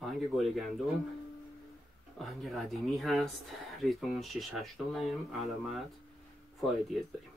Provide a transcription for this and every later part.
آهنگ گل گندم. آهنگ قدیمی هست. ریتممون 6 هشتم علامت فا دیز داریم.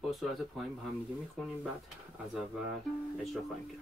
با سرعت پایین با هم دیگه می‌خونیم. بعد از اول اجرا خواهیم کرد.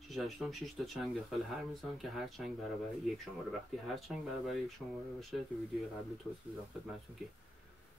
6 هشتم 6 تا چنگ داخل هر میزان که هر چنگ برابر یک شماره. وقتی هر چنگ برابر یک شماره باشه تو ویدیو قبلی توضیح دادم خدمتتون که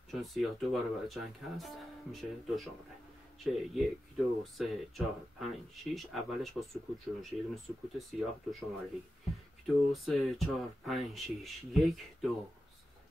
چون سیاه دو برابر چنگ هست میشه دو شماره. چه یک دو سه چهار پنج شیش اولش با سکوت شروع میشه. یه دونه سکوت سیاه دو شماره. ای دو سه چهار پنج شیش یک دو.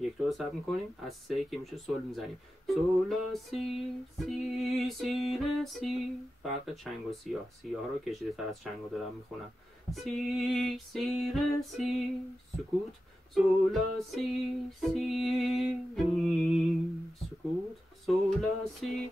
یک دو ثبت می‌کنیم. از سه که میشه سل می‌زنیم. سولا سی سی سی ر سی. فرق چنگ و سیاه. سیاه رو کشیده تر از چنگ رو دارم می‌خونم. سی سی ر سی. سکوت. سولا سی سی می. سکوت. سولا سی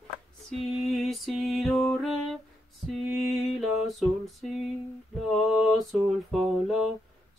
سی سی دو ره سی لا سول سی لا سول فا لا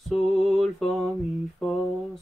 سول فا می فا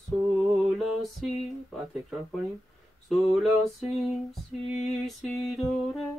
سول لا سی باید تکرار کنیم سول لا سی سی سی دو ره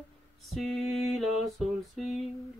سی لا سول سی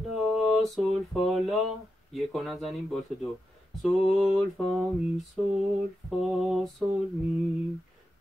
لا سول فا لا یک رو نزنیم بولت دو سول فا می سول فا سول می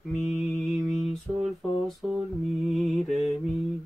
می می سول فا سول می ره می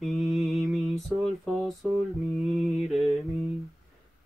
می می سول فا سول می ره می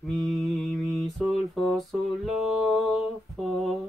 می می سول فا سول لا فا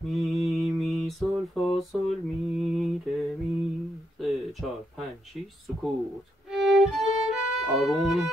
می می سول فا سول می ره می سه چهار پنج شیش سکوت آروم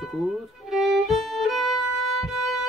سکوت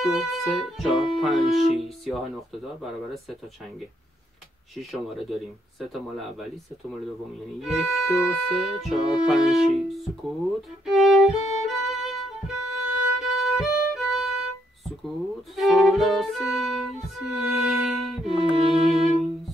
دو سه چهار پنج شیش سیاه نقطه دار برابر سه تا چنگه. شیش شماره داریم. سه تا مال اولی سه تا مال دوم. یعنی یک دو سه چهار پنج شیش. سکوت. سکوت. سولا سی سی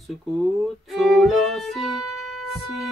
سکوت. سولا سی سی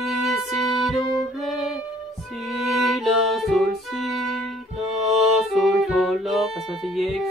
سی دو ره سی لا سول سی لا سول فا لا قسمت یک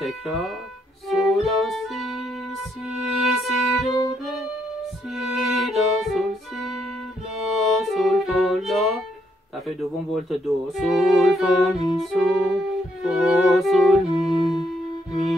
تکرار. سولا سی سی سی دو ره سی لا سول سی لا سول فا لا دفعه دوم ولت دو. سول فا می سول فا سول می. می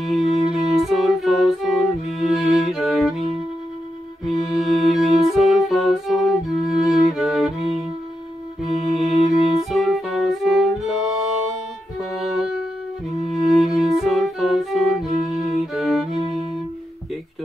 می سول فا سول می ره می. می می سول فا سول می ره می. می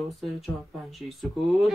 دو سه چهار پنج شیش سکوت.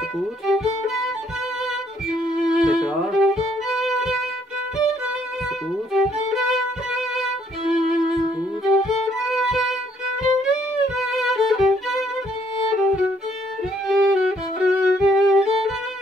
سکوت. تکرار. سکوت. سکوت.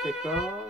تکرار.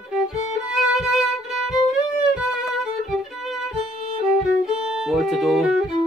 ولت دو.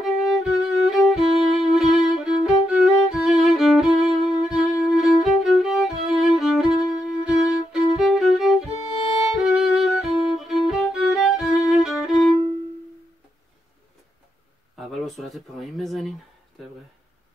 اول با صورت پایین بزنین. طبق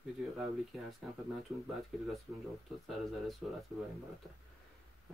ویدیو قبلی که عرض کردم خدمتتون بعد که دستتون جا افتاد ذره ذره سرعت رو بریم بالاتر.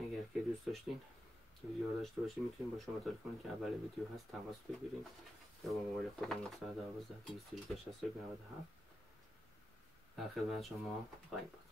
اگر که دوست داشتین ویدیو داشته باشین می‌تونین با شما تلفن که اول ویدیو هست تماس بگیرین. یا با موبایل خودم 912 218 67 در خدمت شما خواهیم بود.